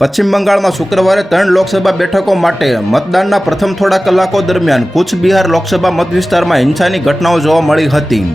પશ્ચિમ બંગાળમાં શુક્રવારે ત્રણ લોકસભા બેઠકો માટે મતદાનના પ્રથમ થોડા કલાકો દરમિયાન કુચબિહાર લોકસભા મત વિસ્તારમાં હિંસાની ઘટનાઓ જોવા મળી હતી.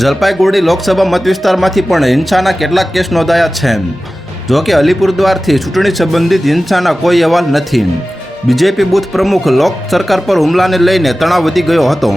જલપાઈગુડી લોકસભા મત વિસ્તારમાંથી પણ હિંસાના કેટલાક કેસ નોંધાયા છે. જો કે અલીપુરદ્વારથી ચૂંટણી સંબંધિત હિંસાના કોઈ અહેવાલ નથી. બીજેપી બૂથ પ્રમુખ લોક સરકાર પર હુમલાને લઈને તણાવ વધી ગયો હતો.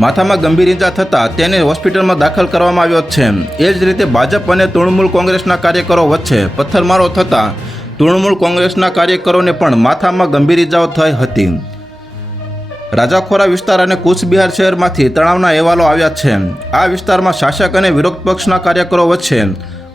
માથામાં ગંભીર ઈજા થતાં તેને હોસ્પિટલમાં દાખલ કરવામાં આવ્યો છે. એ જ રીતે ભાજપ અને તૃણમૂલ કોંગ્રેસના કાર્યકરો વચ્ચે પથ્થરમારો થતાં તૃણમૂલ કોંગ્રેસના કાર્યકરોને પણ માથામાં ગંભીર ઈજાઓ થઈ હતી. રાજાખોરા વિસ્તાર અને કુચબિહાર શહેરમાંથી તણાવના અહેવાલો આવ્યા છે. આ વિસ્તારમાં શાસક અને વિરોધ પક્ષના કાર્યકરો વચ્ચે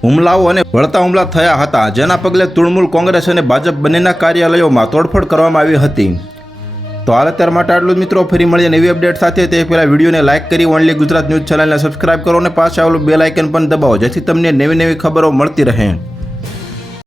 હુમલાઓ અને વળતા હુમલા થયા હતા, જેના પગલે તૃણમૂલ કોંગ્રેસ અને ભાજપ બંનેના કાર્યાલયોમાં તોડફોડ કરવામાં આવી હતી. તો હાલ અત્યાર માટે આટલું જ મિત્રો, ફરી મળીએ નવી અપડેટ સાથે. તે પહેલાં વિડીયોને લાઇક કરી ઓનલી ગુજરાત ન્યૂઝ ચેનલને સબસ્ક્રાઇબ કરો અને પાછા આવેલું બેલ આઇકન પણ દબાવો, જેથી તમને નવી નવી ખબરો મળતી રહે.